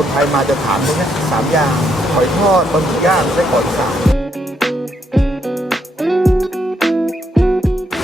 คนไทยมาจะถามตรงนี้สามอย่างหอยทอดบะหมี่ย่างไส้กรอกอีสาน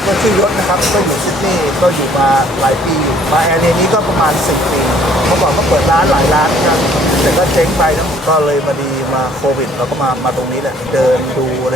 ก็ชื่อยศนะครับก็อยู่ซิดนีย์ก็อยู่มาหลายปีมาแอร์เรียนี้ก็ประมาณ10ปีเมื่อก่อนก็เปิดร้านหลายร้านนะครับแต่ก็เจ๊งไปนะก็เลยมาดีมาโควิดเราก็มามาตรงนี้แหละเดินดูอะไรนี่เห็นน่าสน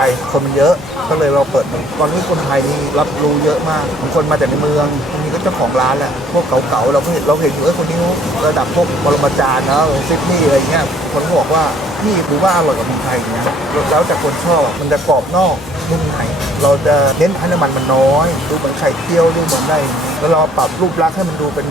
ใจคนมันเยอะก็เลยเราเปิดตอนนี้คนไทยนี่รับรู้เยอะมากบางคนมาจากในเมืองบางทีก็เจ้าของร้านแหละพวกเก่าๆเราก็เห็นเราเห็นอยู่เอ้ยคนนี้ระดับพวกปรมาจารย์นะซิดนีย์อะไรเงี้ยคนบอกว่าพี่ถือว่าอร่อยกว่าเมืองไทยนะแล้วแต่คนชอบมันจะกรอบนอกนุ่มใน เราจะเน้นให้น้ำมันมันน้อย ดูเหมือนไข่เจียวดูเหมือนได้แล้วเราปรับรูปลักษณ์ให้มันดูเป็น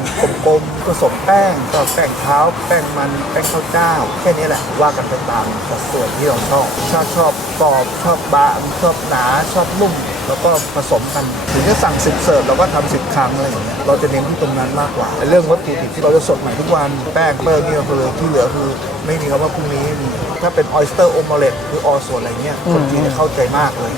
กลมๆผสมแป้งก็แป้งเท้า แป้งมันแป้งข้าวเจ้า แค่นี้แหละว่ากันไปตามสัดส่วนที่เราชอบชอบชอบกรอบชอบบางชอบหนาชอบนุ่มแล้วก็ผสมกันถึงจะสั่งสิบเสิร์ฟเราก็ทำสิบครั้งอะไรอย่างเงี้ยเราจะเน้นที่ตรงนั้นมากกว่า เรื่องวัตถุดิบที่เราจะสดใหม่ทุกวันแป้งเปิ้ลนี่ก็คือที่เหลือคือไม่มีคำว่าพรุ่งนี้มีถ้าเป็นออยสเตอร์โอมเลตหรือออส่วนอะไรเงี้ยคนจีนจะเข้าใจมากเลย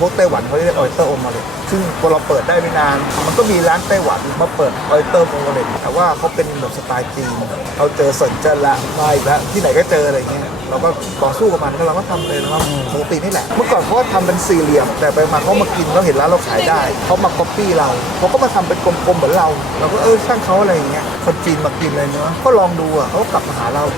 พวกไต้หวันเขาเรียกออยเตอร์โอมเลตซึ่งพอเราเปิดได้ไม่นาน มันก็มีร้านไต้หวันมาเปิดออยเตอร์โอมเลตแต่ว่าเขาเป็นแบบสไตล์จีนเขาเจอสนเจิ้นละมาอีกแล้วที่ไหนก็เจออะไรเงี้ยเราก็ต่อสู้กับมันแล้วเราก็ทำเลยนะครับปกตินี่แหละ เมื่อก่อนเขาทำเป็นสี่เหลี่ยม แต่ไปมาเขามากินเขาเห็นร้านเราขายได้เขามาก๊อปปี้เราเขาก็มาทำเป็นกลมๆเหมือนเราเราก็เออช่างเขาอะไรอย่างเงี้ยคนจีนมากินเลยเนาะก็ลองดูอะเขากลับมาหาเรา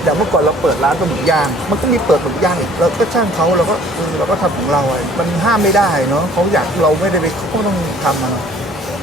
อย่เมื่อก่อนเราเปิดร้านปลาหมึกย่าง มันก็มีเปิดปลาหมึกย่างอีกเราก็ช่างเขาเราก็เออเราก็ทำของเราอะมันห้ามไม่ได้ได้เนาะเขาอยากเราไม่ได้ไปเขาก็ต้องทำมา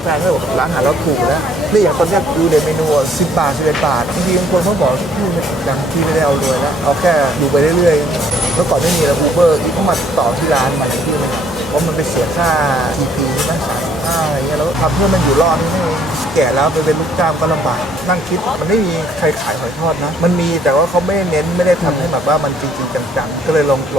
แฟนก็บอกร้านอาหารเราถูกแล้วนี่อย่างตอนเนี้ดูในเมนูสิบบาทสิบเอ็ดบาทบางทีบางคนเขาบอกพี่ไม่ดังพี่ไม่ได้เอาเลยแล้วเอาแค่ดูไปเรื่อยๆเมื่อก่อนไม่มีแล้วอูเบอร์อีกเขามาต่อที่ร้านมาอย่างที่เลยเพราะมันไปเสียค่า TP ใช่ไหมสามค่าอะไรเงี้ยแล้วทำเพื่อมันอยู่รอดนี่เอง แก่แล้วไปเป็นลูกจ้างก็ลำบากนั่งคิดมันไม่มีใครขายหอยทอดนะ มันมีแต่ว่าเขาไม่ได้เน้นไม่ได้ทำให้แบบว่ามันจริงๆจังๆ ก็เลยลองล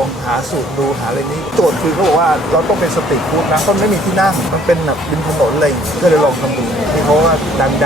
องหาสูตรดูหาอะไรนี้โจทย์คือเขาบอกว่าเราต้องเป็นสตรีทฟู้ดนะต้องไม่มีที่นั่งมันเป็นแบบริมถนนอะไรอย่างเงี้ยก็เลยลองทำดูที่เขาว่า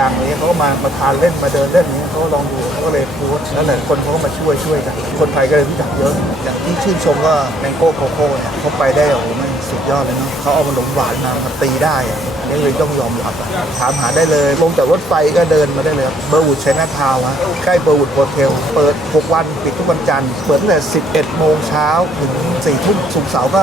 ดังๆนี้เขาก็มามาทานเล่นมาเดินเล่นนี้เขาก็ลองดูเขาก็เลยโพสต์แล้วหลายคนเขาก็มาช่วยช่วยกันคนไทยก็เลยรู้จักเยอะอย่าง ชื่นชมก็แมงโก้โคโค่เนี่ยเขาไปได้โอ้โหมันสุดยอดเลยเนาะเขาเอาขนมหวานมามาตีได้อะอันนี่เลยต้องยอมรับอะถามหาได้เลยลงจากรถไฟก็เดินมาได้เลยเบอร์วูดไชน่าทาวน์ฮะใกล้เบอร์วูดโฮเทลเปิด 6 วันปิดทุกวันจันทร์เปิดตั้งแต่11โมงเช้าถึง4ทุ่มสุกร์เสาร์ก็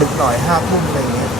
ดึกหน่อย5ทุ่มอะไรอย่างเงี้ย